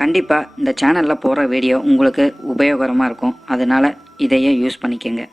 கண்டிப்பாக இந்த சேனலில் போகிற வீடியோ உங்களுக்கு உபயோகரமாக இருக்கும். அதனால் இதையே யூஸ் பண்ணிக்கோங்க.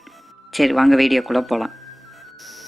சரி வாங்க வீடியோக்குள்ளே போகலாம்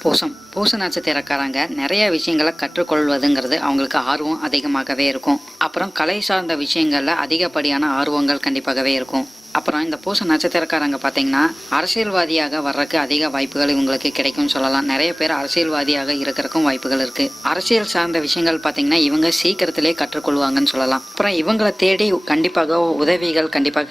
பூசம். பூச நட்சத்திரக்காரங்க நிறைய விஷயங்களை கற்றுக்கொள்வதுங்கிறது அவங்களுக்கு ஆர்வம் அதிகமாகவே இருக்கும். அப்புறம் கலை சார்ந்த விஷயங்களில் அதிகப்படியான ஆர்வங்கள் கண்டிப்பாகவே இருக்கும். அப்புறம் இந்த பூச நட்சத்திரக்காரங்க பார்த்தீங்கன்னா அரசியல்வாதியாக வர்றதுக்கு அதிக வாய்ப்புகள் இவங்களுக்கு கிடைக்கும்னு சொல்லலாம். நிறைய பேர் அரசியல்வாதியாக இருக்கிறக்கும் வாய்ப்புகள் இருக்குது அரசியல் சார்ந்த விஷயங்கள் பார்த்தீங்கன்னா இவங்க சீக்கிரத்திலே கற்றுக்கொள்வாங்கன்னு சொல்லலாம். அப்புறம் இவங்களை தேடி கண்டிப்பாக உதவிகள் கண்டிப்பாக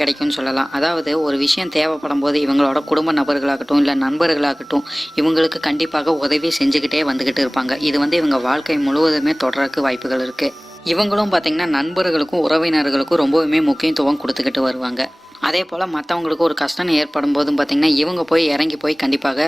கிடைக்கும்னு சொல்லலாம். அதாவது ஒரு விஷயம் தேவைப்படும் போது இவங்களோட குடும்ப நபர்களாகட்டும் இல்லை நண்பர்களாகட்டும் இவங்களுக்கு கண்டிப்பாக உதவி செஞ்சுக்கிட்டே வந்துக்கிட்டு இருப்பாங்க. இது வந்து இவங்க வாழ்க்கை முழுவதுமே தொடர்றதுக்கு வாய்ப்புகள் இருக்குது இவங்களும் பார்த்தீங்கன்னா நண்பர்களுக்கும் உறவினர்களுக்கும் ரொம்பவுமே முக்கியத்துவம் கொடுத்துக்கிட்டு வருவாங்க. அதே போல் மற்றவங்களுக்கு ஒரு கஷ்டம் ஏற்படும் போதும் பார்த்திங்கன்னா இவங்க போய் இறங்கி போய் கண்டிப்பாக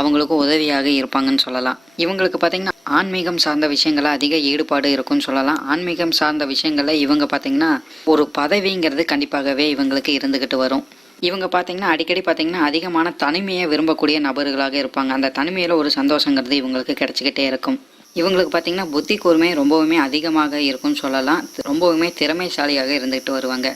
அவங்களுக்கும் உதவியாக இருப்பாங்கன்னு சொல்லலாம். இவங்களுக்கு பார்த்திங்கன்னா ஆன்மீகம் சார்ந்த விஷயங்களில் அதிக ஈடுபாடு இருக்கும்னு சொல்லலாம். ஆன்மீகம் சார்ந்த விஷயங்களில் இவங்க பார்த்திங்கன்னா ஒரு பதவிங்கிறது கண்டிப்பாகவே இவங்களுக்கு இருந்துக்கிட்டு வரும். இவங்க பார்த்திங்கன்னா அடிக்கடி பார்த்திங்கன்னா அதிகமான தனிமையை விரும்பக்கூடிய நபர்களாக இருப்பாங்க. அந்த தனிமையில் ஒரு சந்தோஷங்கிறது இவங்களுக்கு கிடச்சிக்கிட்டே இருக்கும். இவங்களுக்கு பார்த்திங்கன்னா புத்தி கூர்மை ரொம்பவுமே அதிகமாக இருக்கும்னு சொல்லலாம். ரொம்பவுமே திறமைசாலியாக இருந்துகிட்டு வருவாங்க.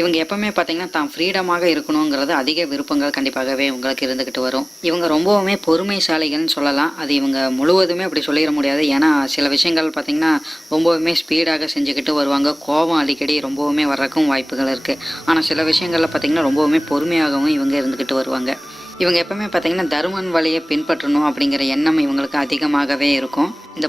இவங்க எப்பவுமே பார்த்தீங்கன்னா தான் ஃப்ரீடமாக இருக்கணுங்கிறது அதிக விருப்பங்கள் கண்டிப்பாகவே இவங்களுக்கு இருந்துக்கிட்டு வரும். இவங்க ரொம்பவுமே பொறுமைசாலிகள்னு சொல்லலாம். அது இவங்க முழுவதுமே அப்படி சொல்லிட முடியாது. ஏன்னா சில விஷயங்கள் பார்த்தீங்கன்னா ரொம்பவுமே ஸ்பீடாக செஞ்சுக்கிட்டு வருவாங்க. கோபம் அடிக்கடி ரொம்பவுமே வர்றக்கும் வாய்ப்புகள் இருக்குது ஆனால் சில விஷயங்களில் பார்த்தீங்கன்னா ரொம்பவுமே பொறுமையாகவும் இவங்க இருந்துக்கிட்டு வருவாங்க. இவங்க எப்பவுமே பார்த்தீங்கன்னா தருமன் வழியை பின்பற்றணும் அப்படிங்கிற எண்ணம் இவங்களுக்கு அதிகமாகவே இருக்கும். இந்த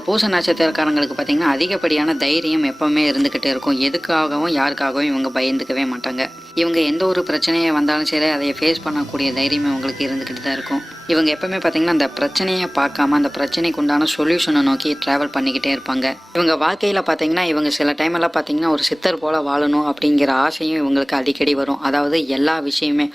பூச நட்சத்திரக்காரங்களுக்கு பார்த்தீங்கன்னா அதிகப்படியான தைரியம் எப்பவுமே இருந்துக்கிட்டே இருக்கும். எதுக்காகவும் யாருக்காகவும் இவங்க பயந்துக்கவே மாட்டாங்க. இவங்க எந்த ஒரு பிரச்சனையை வந்தாலும் சரி அதை ஃபேஸ் பண்ணக்கூடிய தைரியம் இவங்களுக்கு இருந்துக்கிட்டு தான் இருக்கும். இவங்க எப்பவுமே பார்த்தீங்கன்னா அந்த பிரச்சனையை பார்க்காம அந்த பிரச்சனைக்கு உண்டான சொல்யூஷனை நோக்கி ட்ராவல் பண்ணிக்கிட்டே இருப்பாங்க. இவங்க வாழ்க்கையில் பார்த்தீங்கன்னா இவங்க சில டைமெல்லாம் பார்த்தீங்கன்னா ஒரு சித்தர் போல வாழணும் அப்படிங்கிற ஆசையும் இவங்களுக்கு அடிக்கடி வரும். அதாவது எல்லா விஷயமே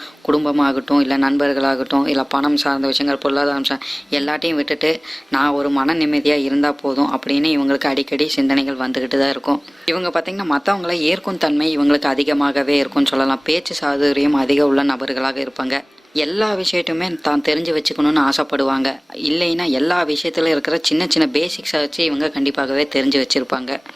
குடும்பமாகட்டும் இல்லை நண்பர்களாகட்டும் இல்லை பணம் சார்ந்த விஷயங்கள் பொருளாதாரம் சார் எல்லாத்தையும் விட்டுட்டு நான் ஒரு மன நிம்மதியாக இருந்தால் போதும் அப்படின்னு இவங்களுக்கு அடிக்கடி சிந்தனைகள் வந்துக்கிட்டு தான் இருக்கும். இவங்க பார்த்தீங்கன்னா மற்றவங்கள ஏற்கும் தன்மை இவங்களுக்கு அதிகமாகவே இருக்கும்னு சொல்லலாம். பேச்சு சாதுரியம் அதிகம் உள்ள நபர்களாக இருப்பாங்க. எல்லா விஷயத்தையுமே தான் தெரிஞ்சு வச்சுக்கணும்னு ஆசைப்படுவாங்க. இல்லைன்னா எல்லா விஷயத்துல இருக்கிற சின்ன சின்ன பேசிக்ஸை வச்சு இவங்க கண்டிப்பாகவே தெரிஞ்சு வச்சுருப்பாங்க.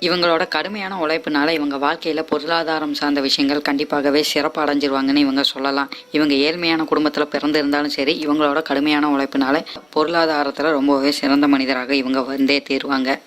இவங்களோட கடுமையான உழைப்புனால இவங்க வாழ்க்கையில் பொருளாதாரம் சார்ந்த விஷயங்கள் கண்டிப்பாகவே சிறப்பு அடைஞ்சிருவாங்கன்னு இவங்க சொல்லலாம். இவங்க ஏழ்மையான குடும்பத்தில் பிறந்திருந்தாலும் சரி இவங்களோட கடுமையான உழைப்புனால பொருளாதாரத்தில் ரொம்பவே சிறந்த மனிதராக இவங்க வந்தே தீருவாங்க.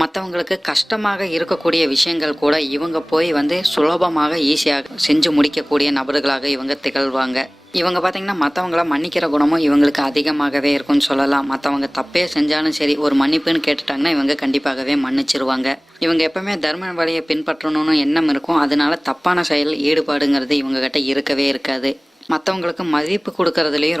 மற்றவங்களுக்கு கஷ்டமாக இருக்கக்கூடிய விஷயங்கள் கூட இவங்க போய் வந்து சுலபமாக ஈஸியாக செஞ்சு முடிக்கக்கூடிய நபர்களாக இவங்க திகழ்வாங்க. இவங்க பார்த்தீங்கன்னா மற்றவங்கள மன்னிக்கிற குணமும் இவங்களுக்கு அதிகமாகவே இருக்கும்னு சொல்லலாம். மற்றவங்க தப்பே செஞ்சாலும் சரி ஒரு மன்னிப்புன்னு கேட்டுட்டாங்கன்னா இவங்க கண்டிப்பாகவே மன்னிச்சிருவாங்க. இவங்க எப்பவுமே தர்ம வழியை பின்பற்றணும்னு எண்ணம் இருக்கும். அதனால தப்பான செயல் ஈடுபாடுங்கிறது இவங்க கிட்ட இருக்கவே இருக்காது. மற்றவங்களுக்கு மதிப்பு கொடுக்கறதுலேயும்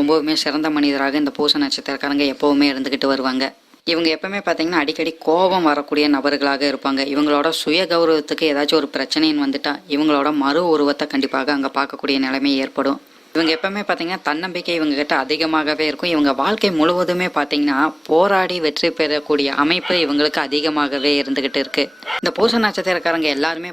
ரொம்பவுமே சிறந்த மனிதராக இந்த பூச நட்சத்திரக்காரங்க எப்பவுமே இருந்துக்கிட்டு வருவாங்க. இவங்க எப்பவுமே பார்த்தீங்கன்னா அடிக்கடி கோபம் வரக்கூடிய நபர்களாக இருப்பாங்க. இவங்களோட சுய கௌரவத்துக்கு ஏதாச்சும் ஒரு பிரச்சனைன்னு வந்துட்டா இவங்களோட மறு உருவத்தை கண்டிப்பாக அங்கே பார்க்கக்கூடிய நிலைமை ஏற்படும். இவங்க எப்பவுமே பார்த்தீங்கன்னா தன்னம்பிக்கை இவங்க கிட்ட அதிகமாகவே இருக்கும். இவங்க வாழ்க்கை முழுவதுமே பார்த்தீங்கன்னா போராடி வெற்றி பெறக்கூடிய அமைப்பு இவங்களுக்கு அதிகமாகவே இருந்துகிட்டு இருக்கு. இந்த பூச நட்சத்திரக்காரங்க எல்லாருமே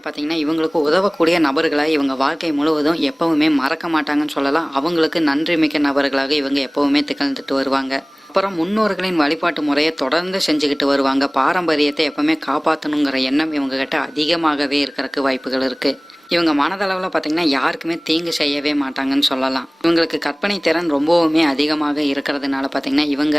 பார்த்தீங்கன்னா இவங்களுக்கு உதவக்கூடிய நபர்களாக இவங்க வாழ்க்கை முழுவதும் எப்பவுமே மறக்க மாட்டாங்கன்னு சொல்லலாம். அவங்களுக்கு நன்றி மிக்க நபர்களாக இவங்க எப்பவுமே திகழ்ந்துட்டு வருவாங்க. அப்புறம் முன்னோர்களின் வழிபாட்டு முறையை தொடர்ந்து செஞ்சுக்கிட்டு வருவாங்க. பாரம்பரியத்தை எப்பவுமே காப்பாற்றணுங்கிற எண்ணம் இவங்க கிட்ட அதிகமாகவே இருக்கிறதுக்கு வாய்ப்புகள் இருக்குது இவங்க மனதளவில் பார்த்தீங்கன்னா யாருக்குமே தீங்கு செய்யவே மாட்டாங்கன்னு சொல்லலாம். இவங்களுக்கு கற்பனை திறன் ரொம்பவுமே அதிகமாக இருக்கிறதுனால பார்த்தீங்கன்னா இவங்க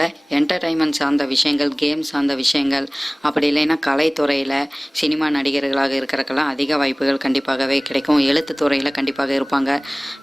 என்டர்டைன்மெண்ட் சார்ந்த விஷயங்கள் கேம் சார்ந்த விஷயங்கள் அப்படி இல்லைன்னா கலைத்துறையில் சினிமா நடிகர்களாக இருக்கிறக்கெல்லாம் அதிக வாய்ப்புகள் கண்டிப்பாகவே கிடைக்கும். எழுத்து துறையில் கண்டிப்பாக இருப்பாங்க.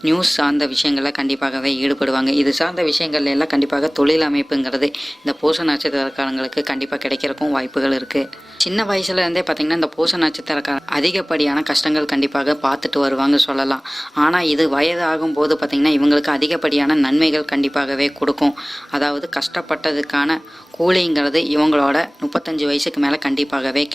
நியூஸ் சார்ந்த விஷயங்களில் கண்டிப்பாகவே ஈடுபடுவாங்க. இது சார்ந்த விஷயங்கள் எல்லாம் கண்டிப்பாக தொழில் அமைப்புங்கிறது இந்த பூச நட்சத்திரக்காரங்களுக்கு கண்டிப்பாக கிடைக்கிறக்கும் வாய்ப்புகள் இருக்குது சின்ன வயசுலேருந்தே பார்த்தீங்கன்னா இந்த பூச நட்சத்திரக்கார அதிகப்படியான கஷ்டங்கள் கண்டிப்பாக பார்த்துட்டு வருவாங்க சொல்லலாம். ஆனால் இது வயதாகும் போது பார்த்திங்கன்னா இவங்களுக்கு அதிகப்படியான நன்மைகள் கண்டிப்பாகவே கொடுக்கும். அதாவது கஷ்டப்பட்டதுக்கான கூலிங்கிறது இவங்களோட முப்பத்தஞ்சு வயசுக்கு மேலே கண்டிப்பாகவே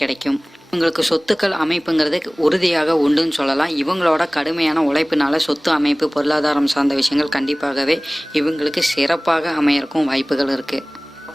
கிடைக்கும். இவங்களுக்கு சொத்துக்கள் அமைப்புங்கிறது உறுதியாக உண்டுன்னு சொல்லலாம். இவங்களோட கடுமையான உழைப்பினால சொத்து அமைப்பு பொருளாதாரம் சார்ந்த விஷயங்கள் கண்டிப்பாகவே இவங்களுக்கு சிறப்பாக அமையறக்கும் வாய்ப்புகள் இருக்குது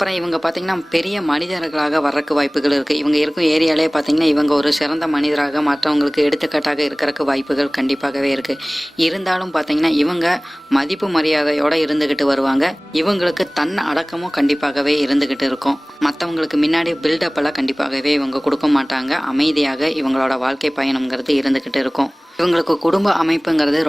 அப்புறம் இவங்க பார்த்தீங்கன்னா பெரிய மனிதர்களாக வர்றக்கு வாய்ப்புகள் இருக்குது இவங்க இருக்கும் ஏரியாலே பார்த்தீங்கன்னா இவங்க ஒரு சிறந்த மனிதராக மற்றவங்களுக்கு எடுத்துக்காட்டாக இருக்கிறக்கு வாய்ப்புகள் கண்டிப்பாகவே இருக்குது இருந்தாலும் பார்த்தீங்கன்னா இவங்க மதிப்பு மரியாதையோடு இருந்துக்கிட்டு வருவாங்க. இவங்களுக்கு தன் அடக்கமும் கண்டிப்பாகவே இருந்துக்கிட்டு இருக்கும். மற்றவங்களுக்கு முன்னாடி பில்டப் எல்லாம் கண்டிப்பாகவே இவங்க கொடுக்க மாட்டாங்க. அமைதியாக இவங்களோட வாழ்க்கை பயணங்கிறது இருந்துக்கிட்டு இருக்கும். இவங்களுக்கு குடும்ப அமைப்புங்கிறது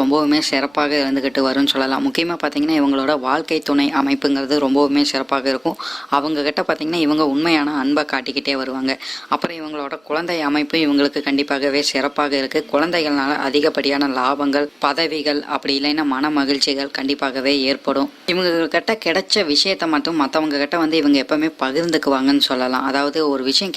ரொம்பவுமே சிறப்பாக இருந்துக்கிட்டு வரும்னு சொல்லலாம். முக்கியமாக பார்த்தீங்கன்னா இவங்களோட வாழ்க்கை துணை அமைப்புங்கிறது ரொம்பவுமே சிறப்பாக இருக்கும். அவங்கக்கிட்ட பார்த்தீங்கன்னா இவங்க உண்மையான அன்பை காட்டிக்கிட்டே வருவாங்க. அப்புறம் இவங்களோட குழந்தை அமைப்பு இவங்களுக்கு கண்டிப்பாகவே சிறப்பாக இருக்குது குழந்தைகள்னால அதிகப்படியான லாபங்கள் பதவிகள் அப்படி இல்லைன்னா மன மகிழ்ச்சிகள் கண்டிப்பாகவே ஏற்படும். இவங்கக்கிட்ட கிடைச்ச விஷயத்த மட்டும் மற்றவங்க கிட்ட வந்து இவங்க எப்போவுமே பகிர்ந்துக்குவாங்கன்னு சொல்லலாம். அதாவது ஒரு விஷயம்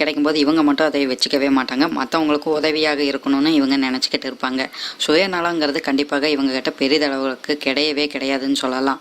கிடைக்கும்போது இவங்க மட்டும் அதை வச்சுக்கவே மாட்டாங்க. மற்றவங்களுக்கு உதவியாக இருக்கணும்னு இவங்க நினச்சிக்கிட்டு இருப்பாங்க. சுயநலங்கிறது கண்டிப்பாக இவங்க கிட்ட பெரிதளவுக்கு கிடையவே கிடையாதுன்னு சொல்லலாம்.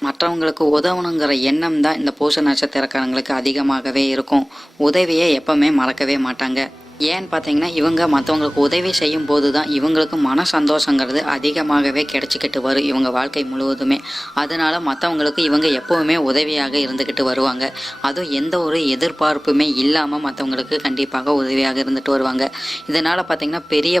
மற்றவங்களுக்கு உதவணுங்கிற எண்ணம் தான் இந்த பூச நட்சத்திரக்காரங்களுக்கு அதிகமாகவே இருக்கும். உதவியை எப்பவுமே மறக்கவே மாட்டாங்க. ஏன்னு பார்த்தீங்கன்னா இவங்க மற்றவங்களுக்கு உதவி செய்யும் போது தான் இவங்களுக்கு மன சந்தோஷங்கிறது அதிகமாகவே கிடச்சிக்கிட்டு வரும் இவங்க வாழ்க்கை முழுவதுமே. அதனால் மற்றவங்களுக்கு இவங்க எப்போவுமே உதவியாக இருந்துக்கிட்டு வருவாங்க. அதுவும் எந்த ஒரு எதிர்பார்ப்புமே இல்லாமல் மற்றவங்களுக்கு கண்டிப்பாக உதவியாக இருந்துட்டு வருவாங்க. இதனால் பார்த்தீங்கன்னா பெரிய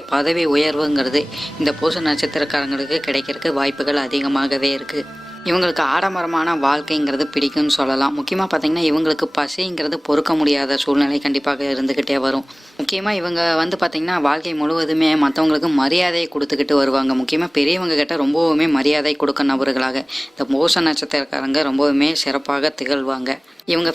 பதவி உயர்வுங்கிறது இந்த பூச நட்சத்திரக்காரங்களுக்கு கிடைக்கிறதுக்கு வாய்ப்புகள் அதிகமாகவே இருக்குது இவங்களுக்கு ஆடம்பரமான வாழ்க்கைங்கிறது பிடிக்கும்னு சொல்லலாம். முக்கியமாக பார்த்தீங்கன்னா இவங்களுக்கு பசிங்கிறது பொறுக்க முடியாத சூழ்நிலை கண்டிப்பாக இருந்துக்கிட்டே வரும். முக்கியமாக இவங்க வந்து பார்த்திங்கன்னா வாழ்க்கை முழுவதுமே மற்றவங்களுக்கு மரியாதையை கொடுத்துக்கிட்டு வருவாங்க. முக்கியமாக பெரியவங்க கிட்ட ரொம்பவுமே மரியாதை கொடுக்க நபர்களாக. இந்த மோச நட்சத்திரக்காரங்க ரொம்பவுமே சிறப்பாக திகழ்வாங்க. இவங்க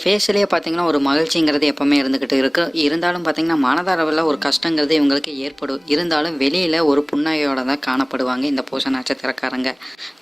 ஃபேஸ்லேயே பார்த்தீங்கன்னா ஒரு மகிழ்ச்சிங்கிறது எப்பவுமே இருந்துக்கிட்டு இருக்கு. இருந்தாலும் பார்த்தீங்கன்னா மனதளவில் ஒரு கஷ்டங்கிறது இவங்களுக்கு ஏற்படும். இருந்தாலும் வெளியில் ஒரு புன்னகையோட தான் காணப்படுவாங்க இந்த பூச நட்சத்திரக்காரங்க.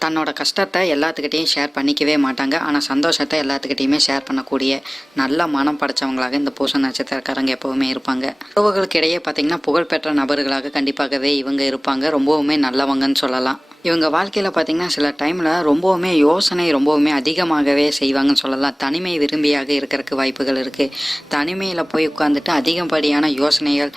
தன்னோட கஷ்டத்தை எல்லாத்துக்கிட்டையும் ஷேர் பண்ணிக்கவே மாட்டாங்க. ஆனால் சந்தோஷத்தை எல்லாத்துக்கிட்டையுமே ஷேர் பண்ணக்கூடிய நல்ல மனம் படைச்சவங்களாக இந்த பூச நட்சத்திரக்காரங்க எப்பவுமே இருப்பாங்க. உறவுகளுக்கு இடையே பார்த்தீங்கன்னா புகழ்பெற்ற நபர்களாக கண்டிப்பாகவே இவங்க இருப்பாங்க. ரொம்பவுமே நல்லவங்கன்னு சொல்லலாம். இவங்க வாழ்க்கையில் பார்த்தீங்கன்னா சில டைமில் ரொம்பவுமே யோசனை ரொம்பவுமே அதிகமாகவே செய்வாங்கன்னு சொல்லலாம். தனிமை விரும்பி விரும்பியாக இருக்கிறதுக்கு வாய்ப்புகள் இருக்குது தனிமையில் போய் உட்காந்துட்டு அதிகப்படியான யோசனைகள்.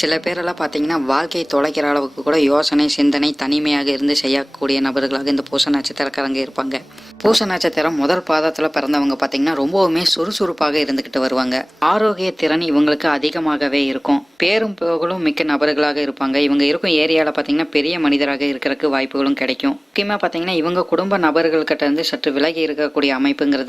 சில பேரெல்லாம் பார்த்தீங்கன்னா வாழ்க்கையை தொலைக்கிற அளவுக்கு கூட யோசனை சிந்தனை தனிமையாக இருந்து செய்யக்கூடிய நபர்களாக இந்த பூச நட்சத்திரக்காரங்க இருப்பாங்க. பூச நட்சத்திரம் முதல் பாதத்தில் பிறந்தவங்க பார்த்தீங்கன்னா ரொம்பவுமே சுறுசுறுப்பாக இருந்துக்கிட்டு வருவாங்க. ஆரோக்கிய திறன் இவங்களுக்கு அதிகமாகவே இருக்கும். பேரும் புகழும் மிக்க நபர்களாக இருப்பாங்க. இவங்க இருக்கும் ஏரியாவில் பார்த்தீங்கன்னா பெரிய மனிதராக இருக்கிறதுக்கு வாய்ப்புகளும் கிடைக்கும். முக்கியமாக பார்த்தீங்கன்னா இவங்க குடும்ப நபர்கள்கிட்ட இருந்து சற்று விலகி இருக்கக்கூடிய அமைப்புங்கிறது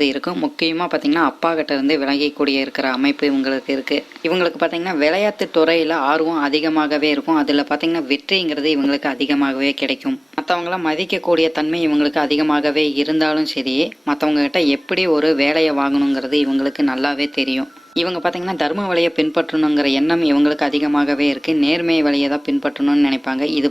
இருக்கும். முக்கியமாக பார்த்தீங்கன்னா அப்பா கிட்ட இருந்து விலகிக்கூடிய இருக்கிற அமைப்பு இவங்களுக்கு இருக்கு. இவங்களுக்கு பார்த்தீங்கன்னா விளையாட்டு துறையில் ஆர்வம் அதிகமாகவே இருக்கும். அதில் பார்த்தீங்கன்னா வெற்றிங்கிறது இவங்களுக்கு அதிகமாகவே கிடைக்கும். மற்றவங்களாம் மதிக்கக்கூடிய தன்மை இவங்களுக்கு அதிகமாகவே இருந்தாலும் சரி மற்றவங்ககிட்ட எப்படி ஒரு வேலையை வாங்கணுங்கிறது இவங்களுக்கு நல்லாவே தெரியும். இவங்க பார்த்தீங்கன்னா தர்ம வழியை பின்பற்றணுங்கிற எண்ணம் இவங்களுக்கு அதிகமாகவே இருக்குது நேர்மை வழியை தான் பின்பற்றணும்னு நினைப்பாங்க. இது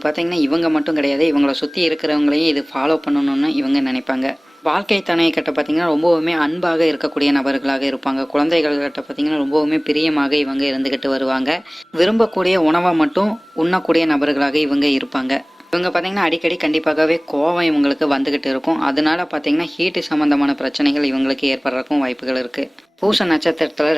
பார்த்தீங்கன்னா இவங்க மட்டும் கிடையாது இவங்களை சுற்றி இருக்கிறவங்களையும் இது ஃபாலோ பண்ணணும்னு இவங்க நினைப்பாங்க. வாழ்க்கை தனையை கிட்ட பார்த்தீங்கன்னா ரொம்பவுமே அன்பாக இருக்கக்கூடிய நபர்களாக இருப்பாங்க. குழந்தைகள் கிட்ட பார்த்தீங்கன்னா ரொம்பவுமே பிரியமாக இவங்க இருந்துக்கிட்டு வருவாங்க. விரும்பக்கூடிய உணவை மட்டும் உண்ணக்கூடிய நபர்களாக இவங்க இருப்பாங்க. இவங்க பார்த்தீங்கன்னா அடிக்கடி கண்டிப்பாகவே கோவம் இவங்களுக்கு வந்துக்கிட்டு இருக்கும். அதனால பார்த்தீங்கன்னா ஹீட்டு சம்மந்தமான பிரச்சனைகள் இவங்களுக்கு ஏற்படுறதுக்கும் வாய்ப்புகள் இருக்குது பூச நட்சத்திரத்தில்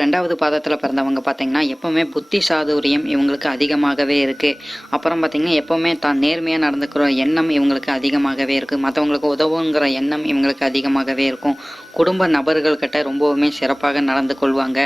ரெண்டாவது பாதத்தில் பிறந்தவங்க பார்த்தீங்கன்னா எப்போவுமே புத்தி சாதுரியம் இவங்களுக்கு அதிகமாகவே இருக்குது அப்புறம் பார்த்தீங்கன்னா எப்போவுமே தான் நேர்மையாக நடந்துக்கிற எண்ணம் இவங்களுக்கு அதிகமாகவே இருக்குது மற்றவங்களுக்கு உதவுங்கிற எண்ணம் இவங்களுக்கு அதிகமாகவே இருக்கும். குடும்ப நபர்கள்கிட்ட ரொம்பவுமே சிறப்பாக நடந்து கொள்வாங்க.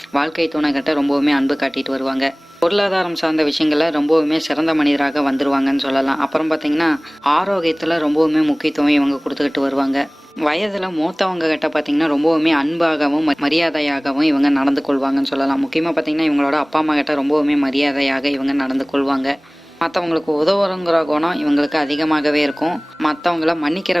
வாழ்க்கை துணைக்கிட்ட ரொம்பவுமே அன்பு காட்டிட்டு வருவாங்க. பொருளாதாரம் சார்ந்த விஷயங்களில் ரொம்பவுமே சிறந்த மனிதராக வந்துருவாங்கன்னு சொல்லலாம். அப்புறம் பார்த்தீங்கன்னா ஆரோக்கியத்தில் ரொம்பவுமே முக்கியத்துவம் இவங்க கொடுத்துக்கிட்டு வருவாங்க. வயதில் மூத்தவங்க கிட்ட பார்த்தீங்கன்னா ரொம்பவுமே அன்பாகவும் ம- மரியாதையாகவும் இவங்க நடந்து கொள்வாங்கன்னு சொல்லலாம். முக்கியமாக பார்த்தீங்கன்னா இவங்களோட அப்பா அம்மா கிட்ட ரொம்பவுமே மரியாதையாக இவங்க நடந்து கொள்வாங்க. மற்றவங்களுக்கு உதவுறங்கிற குணம் இவங்களுக்கு அதிகமாகவே இருக்கும். மற்றவங்கள மன்னிக்கிற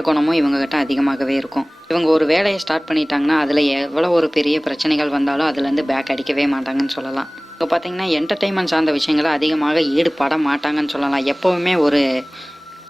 குணமும் இவங்ககிட்ட அதிகமாகவே இருக்கும். இவங்க ஒரு வேலையை ஸ்டார்ட் பண்ணிட்டாங்கன்னா அதில் எவ்வளோ ஒரு பெரிய பிரச்சனைகள் வந்தாலும் அதுலேருந்து பேக் அடிக்கவே மாட்டாங்கன்னு சொல்லலாம். இப்போ பார்த்தீங்கன்னா என்டர்டெயின்மெண்ட் சார்ந்த விஷயங்களை அதிகமாக ஈடுபட மாட்டாங்கன்னு சொல்லலாம். எப்போவுமே ஒரு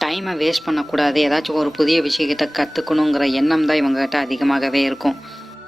டைமை வேஸ்ட் பண்ணக்கூடாது. ஏதாச்சும் ஒரு புதிய விஷயத்தை கற்றுக்கணுங்கிற எண்ணம் தான் இவங்ககிட்ட அதிகமாகவே இருக்கும்.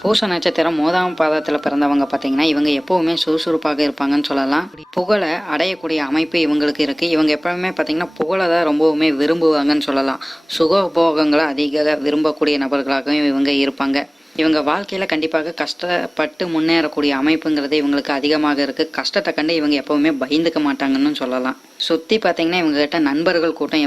பூச நட்சத்திரம் மோதாம் பாதத்தில் பிறந்தவங்க பார்த்தீங்கன்னா இவங்க எப்போவுமே சுறுசுறுப்பாக இருப்பாங்கன்னு சொல்லலாம். புகழை அடையக்கூடிய அமைப்பு இவங்களுக்கு இருக்குது இவங்க எப்பவுமே பார்த்தீங்கன்னா புகழை தான் ரொம்பவுமே விரும்புவாங்கன்னு சொல்லலாம். சுகபோகங்களை அதிக விரும்பக்கூடிய நபர்களாகவும் இவங்க இருப்பாங்க. இவங்க வாழ்க்கையில் கண்டிப்பாக கஷ்டப்பட்டு முன்னேறக்கூடிய அமைப்புங்கிறது இவங்களுக்கு அதிகமாக இருக்குது கஷ்டத்தை கண்டு இவங்க எப்போவுமே பயந்துக்க மாட்டாங்கன்னு சொல்லலாம். சுற்றி பார்த்தீங்கன்னா இவங்ககிட்ட நண்பர்கள் கூட்டம்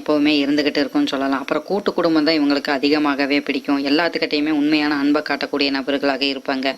எப்போவுமே இருந்துக்கிட்டு இருக்கும்னு சொல்லலாம். அப்புறம் கூட்டு குடும்பம் தான் இவங்களுக்கு அதிகமாகவே பிடிக்கும். எல்லாத்துக்கிட்டையுமே உண்மையான அன்பை காட்டக்கூடிய நபர்களாக இருப்பாங்க.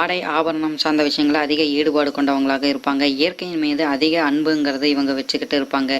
ஆடை ஆபரணம் சார்ந்த விஷயங்களை அதிக ஈடுபாடு கொண்டவங்களாக இருப்பாங்க. இயற்கையின் மீது அதிக அன்புங்கிறது இவங்க வச்சுக்கிட்டு இருப்பாங்க.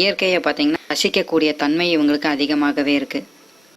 இயற்கையை பார்த்தீங்கன்னா ரசிக்கக்கூடிய தன்மை இவங்களுக்கு அதிகமாகவே இருக்குது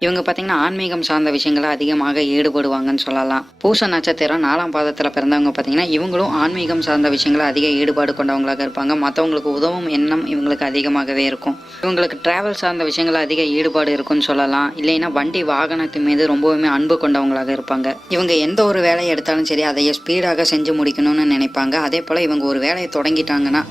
இவங்க பார்த்தீங்கன்னா ஆன்மீகம் சார்ந்த விஷயங்களை அதிகமாக ஈடுபடுவாங்கன்னு சொல்லலாம். பூச நட்சத்திரம் நாலாம் பாதத்தில் பிறந்தவங்க பார்த்தீங்கன்னா இவங்களும் ஆன்மீகம் சார்ந்த விஷயங்களை அதிக ஈடுபாடு கொண்டவங்களாக இருப்பாங்க. மற்றவங்களுக்கு உதவும் எண்ணம் இவங்களுக்கு அதிகமாகவே இருக்கும். இவங்களுக்கு டிராவல் சார்ந்த விஷயங்களை அதிக ஈடுபாடு இருக்குன்னு சொல்லலாம். இல்லைன்னா வண்டி வாகனத்து மீது ரொம்பவுமே அன்பு கொண்டவங்களாக இருப்பாங்க. இவங்க எந்த ஒரு வேலையை எடுத்தாலும் சரி அதை ஸ்பீடாக செஞ்சு முடிக்கணும்னு நினைப்பாங்க. அதே போல் இவங்க ஒரு வேலையை தொடங்கிட்டாங்கன்னா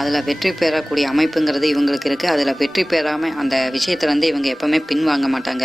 அதில் வெற்றி பெறக்கூடிய அமைப்புங்கிறது இவங்களுக்கு இருக்குது அதில் வெற்றி பெறாமல் அந்த விஷயத்துலேருந்து இவங்க எப்பவுமே பின்வாங்க மாட்டாங்க.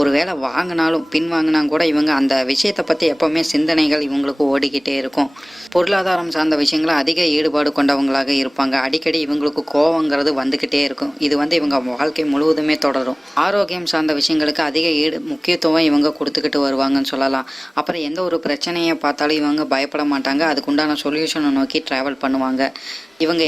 ஒரு வேளை வாங்கினாலும் பின் வாங்கினா கூட இவங்க அந்த விஷயத்தை பற்றி எப்போவுமே சிந்தனைகள் இவங்களுக்கு ஓடிக்கிட்டே இருக்கும். பொருளாதாரம் சார்ந்த விஷயங்களை அதிக ஈடுபாடு கொண்டவங்களாக இருப்பாங்க. அடிக்கடி இவங்களுக்கு கோவங்கிறது வந்துக்கிட்டே இருக்கும். இது வந்து இவங்க வாழ்க்கை முழுவதுமே தொடரும். ஆரோக்கியம் சார்ந்த விஷயங்களுக்கு அதிக ஈடு முக்கியத்துவம் இவங்க கொடுத்துக்கிட்டு வருவாங்கன்னு சொல்லலாம். அப்புறம் எந்த ஒரு பிரச்சனையை பார்த்தாலும் இவங்க பயப்பட மாட்டாங்க. அதுக்குண்டான சொல்யூஷனை நோக்கி ட்ராவல் பண்ணுவாங்க. இவங்க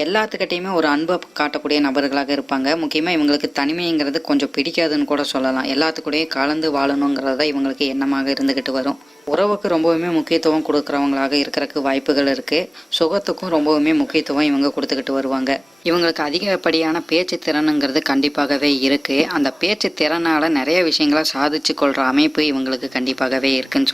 எல்லாத்துக்கிட்டையுமே ஒரு அன்பை காட்டக்கூடிய நபர்களாக இருப்பாங்க. முக்கியமாக இவங்களுக்கு தனிமைங்கிறது கொஞ்சம் பிடிக்காதுன்னு கூட சொல்லலாம். எல்லாத்துக்கூடயும் கலந்து வாழணுங்கிறது தான் இவங்களுக்கு எண்ணமாக இருந்துக்கிட்டு வரும். உறவுக்கு ரொம்பவுமே முக்கியத்துவம் கொடுக்குறவங்களாக இருக்கிறக்கு வாய்ப்புகள் இருக்குது சுகத்துக்கும் ரொம்பவுமே முக்கியத்துவம் இவங்க கொடுத்துக்கிட்டு வருவாங்க. இவங்களுக்கு அதிகப்படியான பேச்சு திறனுங்கிறது கண்டிப்பாகவே இருக்குது அந்த பேச்சு திறனால் நிறைய விஷயங்களை சாதிச்சு கொள்கிற அமைப்பு இவங்களுக்கு கண்டிப்பாகவே இருக்குன்னு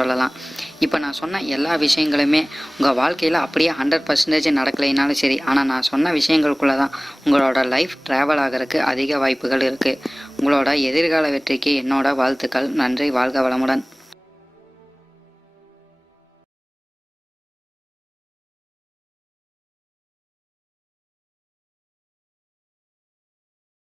சொல்லலாம். இப்போ நான் சொன்ன எல்லா விஷயங்களுமே உங்கள் வாழ்க்கையில் அப்படியே ஹண்ட்ரட் பர்சன்டேஜ் நடக்கலைனாலும் சரி ஆனால் நான் சொன்ன விஷயங்களுக்குள்ளே தான் உங்களோட லைஃப் ட்ராவல் ஆகிறதுக்கு அதிக வாய்ப்புகள் இருக்குது உங்களோட எதிர்கால வெற்றிக்கு என்னோட வாழ்த்துக்கள். நன்றி வாழ்க வளமுடன்.